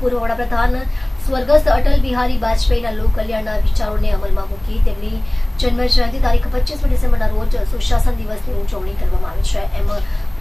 પૂર્વ વડાપ્રધાન સ્વર્ગસ્થ અટલ બિહારી વાજપેયીના લોક કલ્યાણના વિચારોને અમલમાં મૂકી તેમની જન્મજયંતિ તારીખ પચીસમી ડિસેમ્બરના રોજ સુશાસન દિવસની ઉજવણી કરવામાં આવે છે. એમ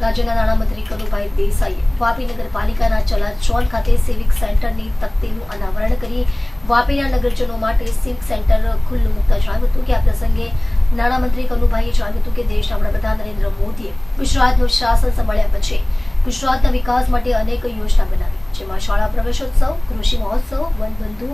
રાજ્યના નાણામંત્રી કનુભાઈ દેસાઈએ વાપી નગરપાલિકાના ચલા ચોલ ખાતે સિવિક સેન્ટરની તકતીનું અનાવરણ કરી વાપીના નગરજનો માટે સિવિક સેન્ટર ખુલ્લું મૂકતા જણાવ્યું હતું કે આ પ્રસંગે નાણામંત્રી કનુભાઈએ જણાવ્યું હતું કે દેશના વડાપ્રધાન નરેન્દ્ર મોદીએ ગુજરાતનું શાસન સંભાળ્યા પછી ગુજરાતના વિકાસ માટે અનેક યોજના બનાવી. જેમાં શાળા પ્રવેશોત્સવ, કૃષિ મહોત્સવ વનબંધુ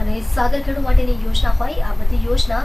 અને સાગરખેડુ માટેની યોજના હોય. આ બધી યોજના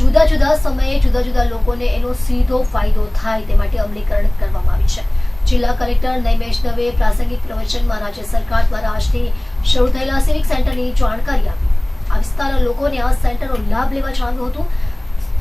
જુદા જુદા સમયે જુદા જુદા લોકોને એનો સીધો ફાયદો થાય તે માટે અમલીકરણ કરવામાં આવી છે. જિલ્લા કલેક્ટર નૈમેશ દવે પ્રાસંગિક પ્રવચનમાં રાજ્ય સરકાર દ્વારા આજથી શરૂ થયેલા સિવિક સેન્ટરની જાણકારી આપી. આ વિસ્તારના લોકોને આ સેન્ટરનો લાભ લેવા જણાવ્યું હતું.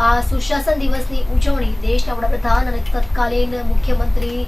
આ સુશાસન દિવસની ઉજવણી દેશના વડાપ્રધાન અને તત્કાલીન મુખ્યમંત્રી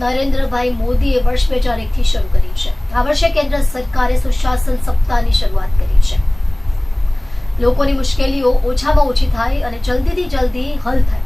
નરેન્દ્રભાઈ મોદીએ વર્ષ બે હજાર એકથી શરૂ કરી છે. આ વર્ષે કેન્દ્ર સરકારે સુશાસન સપ્તાહની શરૂઆત કરી છે. લોકોની મુશ્કેલીઓ ઓછામાં ઓછી થાય અને જલ્દીથી જલ્દી હલ થાય.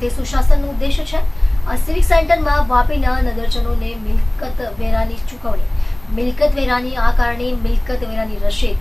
તે સુશાસનનો ઉદ્દેશ છે. આ સિવિક સેન્ટરમાં વાપીના નગરજનોને મિલકત વેરાની ચૂકવણી. મિલકત વેરાની, આ કારણે મિલકત વેરાની રસીદ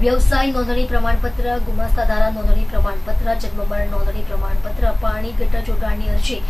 વ્યવસાય નોંધણી પ્રમાણપત્ર, ગુમાસ્તા ધારા નોંધણી પ્રમાણપત્ર જન્મમરણ નોંધણી પ્રમાણપત્ર, પાણી, ગટર જોડાણની અરજી,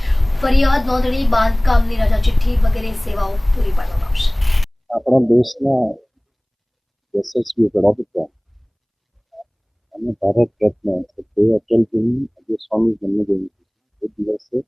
ફરિયાદ નોંધણી, બાંધકામની રજા ચિઠ્ઠી વગેરે સેવાઓ પૂરી પાડવામાં આવશે. આપણા દેશના યશસ્વી વડાપ્રધાન અને ભારત રત્ન શ્રી અટલજીની આજે સ્વામી જન્મજયંતિ છે. એ દિવસે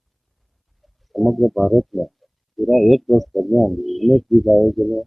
સમગ્ર ભારતમાં પૂરા એક વર્ષ દરમિયાન અનેકવિધ આયોજનો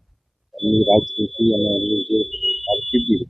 એમની રાજનીતિ અને એમની જે કારકિર્દી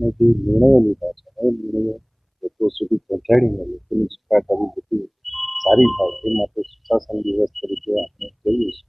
અને જે નિર્ણયો લીધા છે. એ નિર્ણયો લોકો સુધી પહોંચાડીને લોકોની સુખાકારી બધી સારી થાય. એ માટે સુશાસન દિવસ તરીકે આપણે કહીએ છીએ.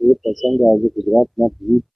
એ પ્રસંગે આજે ગુજરાતના વિવિધ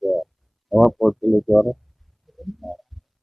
નવા પોર્ટલો દ્વારા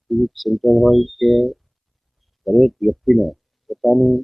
વિવિધ સેન્ટર હોય કે દરેક વ્યક્તિને પોતાની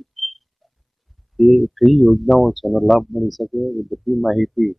જે કઈ યોજનાઓ છે, એનો લાભ મળી શકે એ બધી માહિતી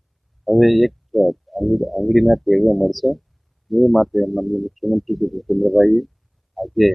હવે એક આંગળીના ટેરવે મળશે. એ માટે માનનીય મુખ્યમંત્રી શ્રી ભૂપેન્દ્રભાઈએ આજે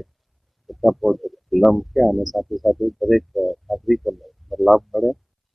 પોર્ટલ ખુલ્લા મૂક્યા અને સાથે સાથે દરેક નાગરિકોને લાભ મળે.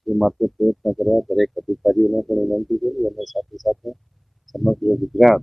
એ માટે પ્રયત્ન કરવા દરેક અધિકારીઓને પણ વિનંતી કરી અને સાથે સાથે સમગ્ર ગુજરાત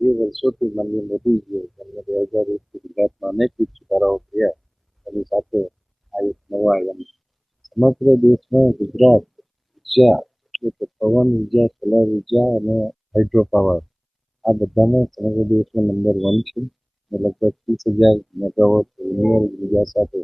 એ વર્ષોથી માનનીય મોદીજીએ જેમને બે હજાર એકથી ગુજરાતમાં અનેકવિધ સુધારાઓ કર્યા. એની સાથે આ એક નવા આયામ સમગ્ર દેશમાં ગુજરાત ઊર્જા એટલે પવન ઊર્જા સોલાર ઊર્જા અને હાઇડ્રો પાવર આ બધામાં સમગ્ર દેશમાં નંબર વન છે. લગભગ ત્રીસ હજાર મેગાવોટ રિન્યુઅલ ઊર્જા સાથે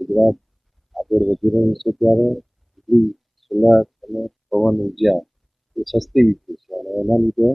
ગુજરાત આગળ વધી રહ્યું છે ત્યારે વીજળી સોલાર અને પવન ઊર્જા એ સસ્તી વીજળી છે અને એના લીધે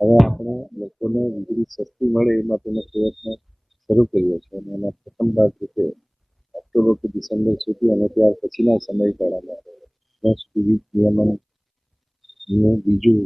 હવે આપણે લોકોને વીજળી સસ્તી મળે એ માટેનો પ્રયત્ન શરૂ કર્યો છે અને એના પ્રથમ ભાગ રૂપે ઓક્ટોબરથી ડિસેમ્બર સુધી અને ત્યાર પછીના સમયગાળામાં જ્યાં સુધી વીજ નિયમનનું બીજું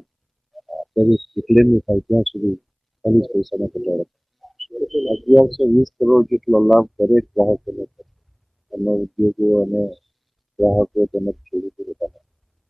અત્યારે ડિક્લેરની થાય, ત્યાં સુધી ચાલીસ પૈસાનો ઘટાડો અગિયારસો વીસ કરોડ જેટલો લાભ દરેક ગ્રાહકોને થશે. ઉદ્યોગો અને ગ્રાહકો તેમજ ખેડૂતો બધાને.